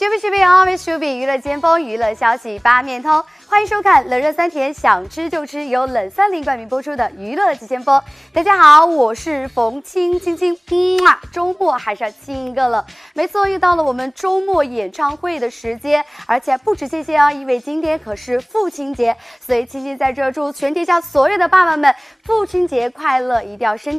学不学不啊，为学比娱乐尖峰，娱乐消息八面通。欢迎收看冷热三甜，想吃就吃，由冷三零冠名播出的娱乐急先锋。大家好，我是冯青青青，嗯啊，周末还是要亲一个了。没错，又到了我们周末演唱会的时间，而且不止这些啊，因为今天可是父亲节，所以青青在这祝全天下所有的爸爸们父亲节快乐，一定要身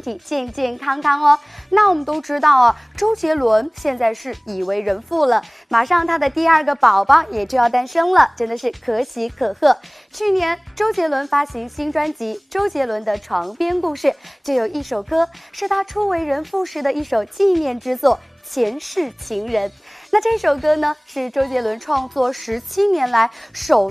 体健健康康哦。那我们都知道啊，周杰伦现在是已为人父了，马上他的第二个宝宝也就要诞生了，真的是可喜可。可贺！去年周杰伦发行新专辑《周杰伦的床边故事》，就有一首歌是他初为人父时的一首纪念之作《前世情人》。那这首歌呢，是周杰伦创作十七年来首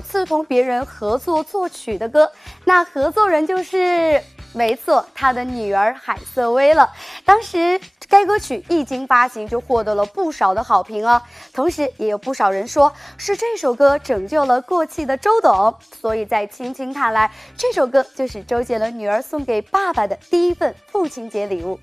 次同别人合作作曲的歌。那合作人就是，没错，他的女儿海瑟薇了。当时。该歌曲一经发行就获得了不少的好评哦，同时也有不少人说是这首歌拯救了过气的周董，所以在青青看来，这首歌就是周杰伦女儿送给爸爸的第一份父亲节礼物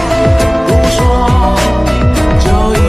爱就一。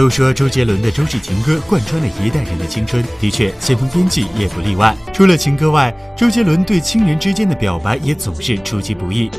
都说周杰伦的周氏情歌贯穿了一代人的青春，的确，先锋编辑也不例外。除了情歌外，周杰伦对亲人之间的表白也总是出其不意。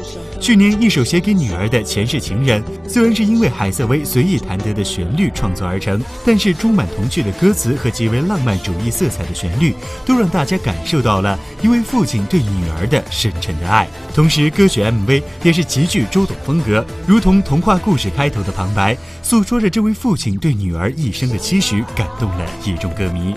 去年一首写给女儿的《前世情人》，虽然是因为海瑟薇随意弹得的旋律创作而成，但是充满童趣的歌词和极为浪漫主义色彩的旋律，都让大家感受到了一位父亲对女儿的深沉的爱。同时，歌曲 MV 也是极具周董风格，如同童话故事开头的旁白，诉说着这位父亲对。女儿一生的期许，感动了一众歌迷。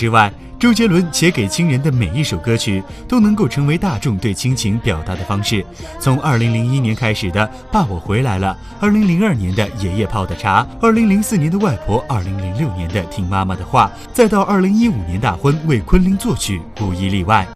之外，周杰伦写给亲人的每一首歌曲都能够成为大众对亲情表达的方式。从2001年开始的《爸我回来了》，2002年的《爷爷泡的茶》，2004年的《外婆》，2006年的《听妈妈的话》，再到2015年大婚为昆凌作曲，无一例外。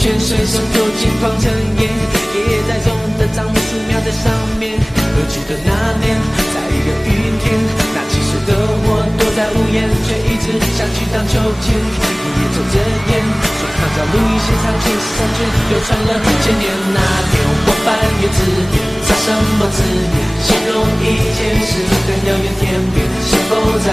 全身上透金黄成烟，爷爷在种的樟木树苗在上面。何去的那年，在一个雨天，那七岁的我躲在屋檐，却一直想去荡秋千。爷爷抽着烟，说他叫路易写唱片，上圈流传了千年。那天我翻阅字典，查什么字眼形容一件事？很遥远天边，是否在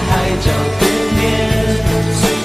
海角对面？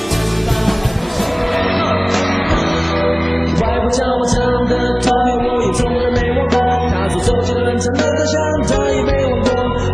叫我唱的童年，我也从来没忘过。他说周杰伦唱的歌像他也没忘过。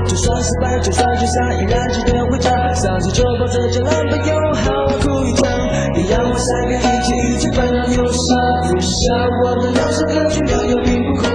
就算失败，就算沮丧，依然记得回家。上次就抱着交男朋友好好哭一场。也让我晒干一切一切烦恼，有啥不想？我的两首歌曲两有并不苦，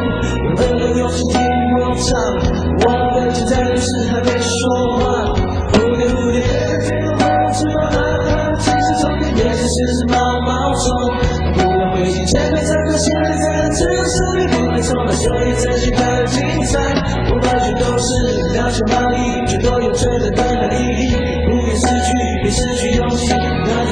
有朋友有时听我唱。我的精彩故事还没说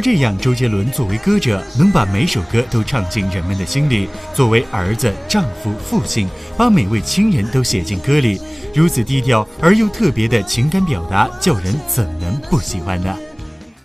这样，周杰伦作为歌者，能把每首歌都唱进人们的心里；作为儿子、丈夫、父亲，把每位亲人都写进歌里。如此低调而又特别的情感表达，叫人怎能不喜欢呢？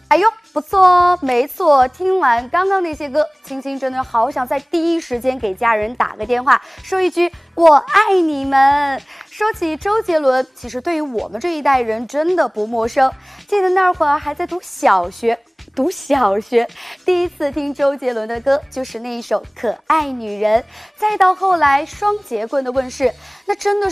哎呦，不错哦，没错。听完刚刚那些歌，青青真的好想在第一时间给家人打个电话，说一句“我爱你们”。说起周杰伦，其实对于我们这一代人真的不陌生。记得那会儿还在读小学。读小学，第一次听周杰伦的歌就是那一首《可爱女人》，再到后来双截棍的问世，那真的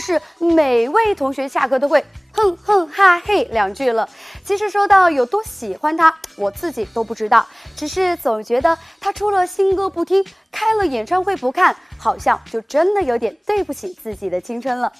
是每位同学下课都会哼哼哈嘿两句了。其实说到有多喜欢他，我自己都不知道，只是总觉得他出了新歌不听，开了演唱会不看，好像就真的有点对不起自己的青春了。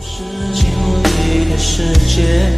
是经历的世界，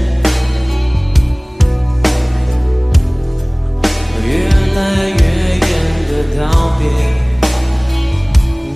来越远的道别。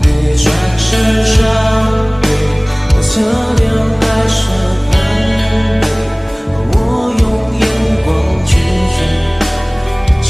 你转身上我侧脸还是很美，我用眼光去追，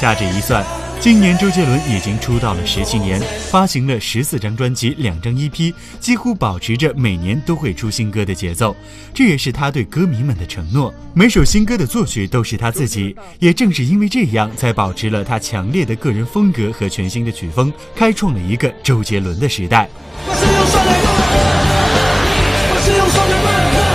掐指一算，今年周杰伦已经出道了十七年，发行了十四张专辑、两张 EP，几乎保持着每年都会出新歌的节奏。这也是他对歌迷们的承诺。每首新歌的作曲都是他自己，也正是因为这样，才保持了他强烈的个人风格和全新的曲风，开创了一个周杰伦的时代。我是用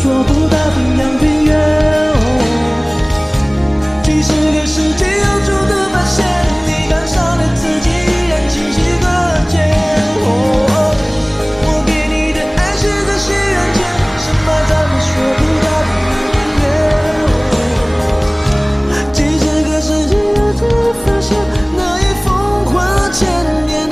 说不到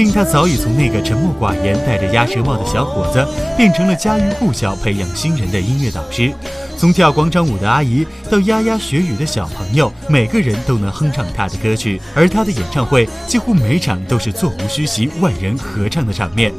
令，他早已从那个沉默寡言、戴着鸭舌帽的小伙子，变成了家喻户晓、培养新人的音乐导师。从跳广场舞的阿姨到牙牙学语的小朋友，每个人都能哼唱他的歌曲。而他的演唱会几乎每场都是座无虚席、万人合唱的场面。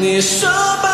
你说吧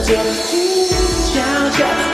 静静悄悄。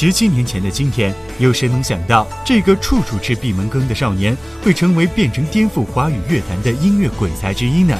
十七年前的今天，有谁能想到这个处处吃闭门羹的少年，会成为变成颠覆华语乐坛的音乐鬼才之一呢？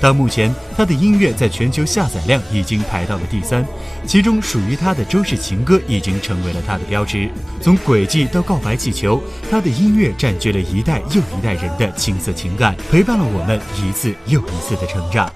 到目前，他的音乐在全球下载量已经排到了第三，其中属于他的周氏情歌已经成为了他的标志。从轨迹到告白气球，他的音乐占据了一代又一代人的青涩情感，陪伴了我们一次又一次的成长。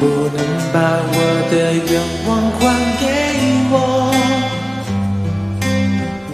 不能把我的愿望还给我？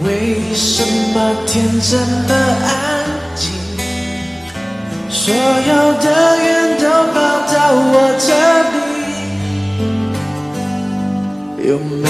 为什么天这么安静？所有的缘都跑到我这里，有没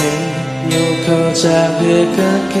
有口罩别个给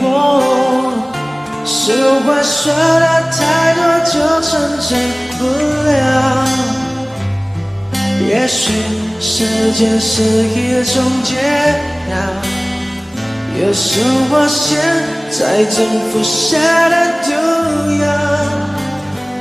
我？实话说的太多就成真不了。也许时间是一种解药，也是我现在正服下的毒药。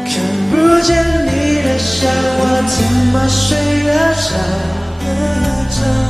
看不见你的笑，我怎么睡得着？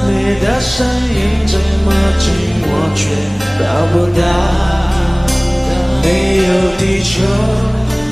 你的身影这么近，我却抱不到。没有地球，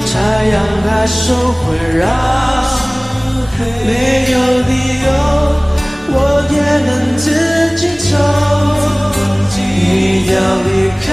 太阳还是会绕。没有理由，我也能自己走。你要离开，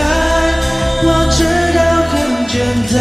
我知道很简单。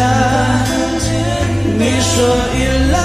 你说依赖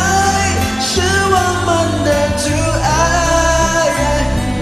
是我们的阻碍，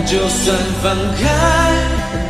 就算放开，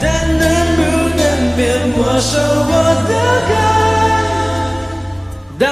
但能不能别没收我的爱？当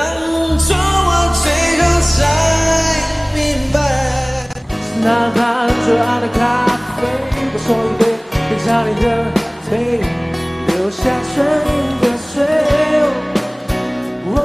哪怕最爱的咖啡，我送一杯，变成你的背影，留下唇印的水。哦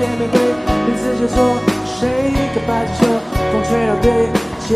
面对，彼此切磋，谁敢把球风吹到对街，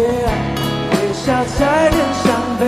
微笑才能伤悲。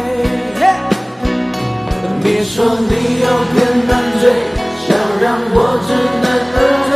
别说你有点难追，想让我知难而退，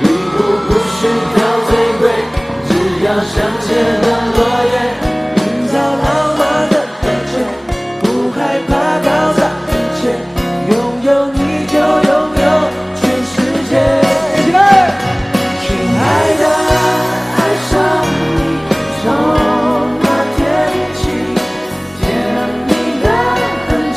礼物不需挑最，要向前的落叶，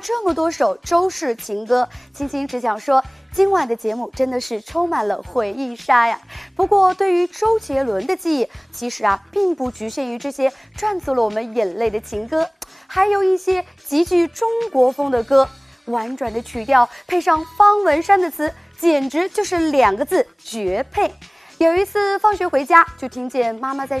这么多首周氏情歌，青青只想说，今晚的节目真的是充满了回忆杀呀。不过，对于周杰伦的记忆，其实啊，并不局限于这些赚足了我们眼泪的情歌，还有一些极具中国风的歌，婉转的曲调配上方文山的词，简直就是两个字绝配。有一次放学回家，就听见妈妈在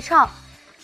唱。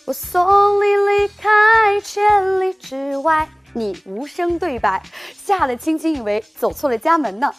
我送你离开千里之外，你无声对白，吓得青青以为走错了家门呢。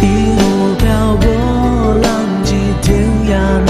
一路漂泊，浪迹天涯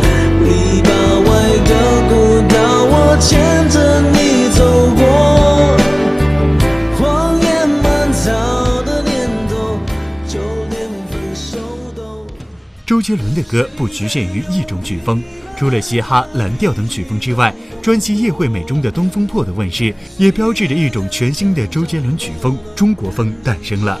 周杰伦的歌不局限于一种曲风，除了嘻哈、蓝调等曲风之外，专辑《叶惠美》中的《东风破》的问世，也标志着一种全新的周杰伦曲风——中国风诞生了。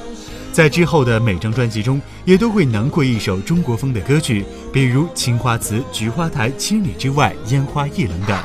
在之后的每张专辑中，也都会囊括一首中国风的歌曲，比如《青花瓷》《菊花台》《千里之外》《烟花易冷》等。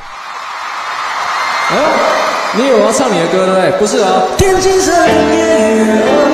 你以为我要唱你的歌对不对？不是啊，天青色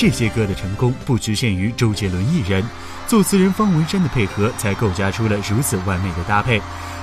这些歌的成功不局限于周杰伦一人，作词人方文山的配合才构架出了如此完美的搭配。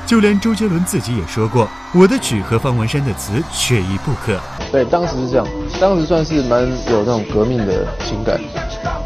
就连周杰伦自己也说过：“我的曲和方文山的词缺一不可。对，当时是这样，当时算是蛮有那种革命的情感，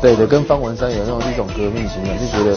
对的，跟方文山有那种一种革命情感，就觉得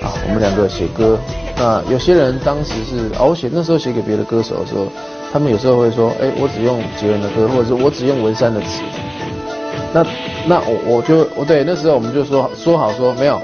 啊，我们两个写歌，那有些人当时是啊，我写那时候写给别的歌手的时候，他们有时候会说，哎，我只用杰伦的歌，或者是我只用文山的词，那那我我就我对那时候我们就说说好说没有，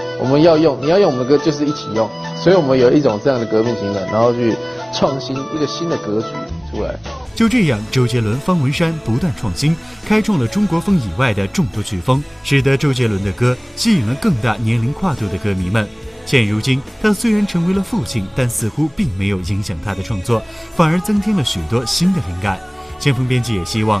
我们要用你要用我们的歌就是一起用，所以我们有一种这样的革命情感，然后去创新一个新的格局出来。就这样，周杰伦、方文山不断创新，开创了中国风以外的众多曲风，使得周杰伦的歌吸引了更大年龄跨度的歌迷们。现如今，他虽然成为了父亲，但似乎并没有影响他的创作，反而增添了许多新的灵感。先锋编辑也希望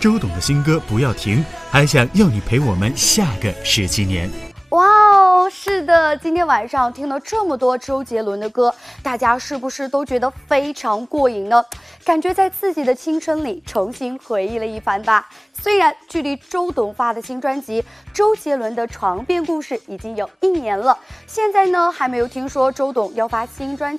周董的新歌不要停，还想要你陪我们下个十七年。哇哦，是的，今天晚上听了这么多周杰伦的歌，大家是不是都觉得非常过瘾呢？感觉在自己的青春里重新回忆了一番吧。虽然距离周董发的新专辑《周杰伦的床边故事》已经有一年了，现在呢还没有听说周董要发新专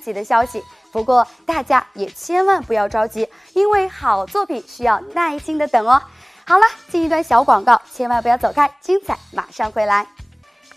辑的消息。不过大家也千万不要着急，因为好作品需要耐心的等哦。好了，进一段小广告，千万不要走开，精彩马上回来。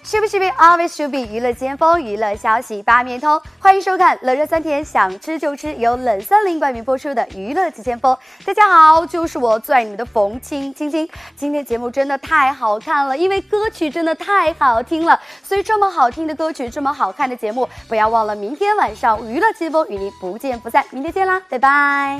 是不是比 always should be 娱乐尖锋娱乐消息八面通，欢迎收看冷热酸甜想吃就吃，由冷森林冠名播出的娱乐尖锋。大家好，就是我最爱你们的冯青青青。今天节目真的太好看了，因为歌曲真的太好听了，所以这么好听的歌曲，这么好看的节目，不要忘了明天晚上娱乐尖锋与您不见不散。明天见啦，拜拜。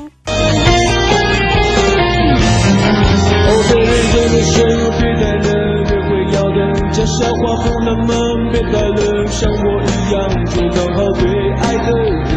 要等，讲笑话不能闷别太冷，像我一样就刚好对爱的人，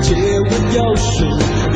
接吻要深，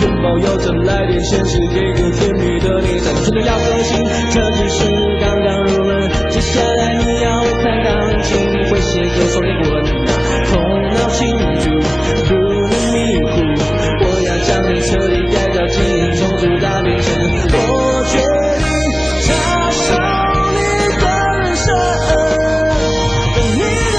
拥抱要再来点现实，给个甜蜜的你，单纯的要个性，这只是。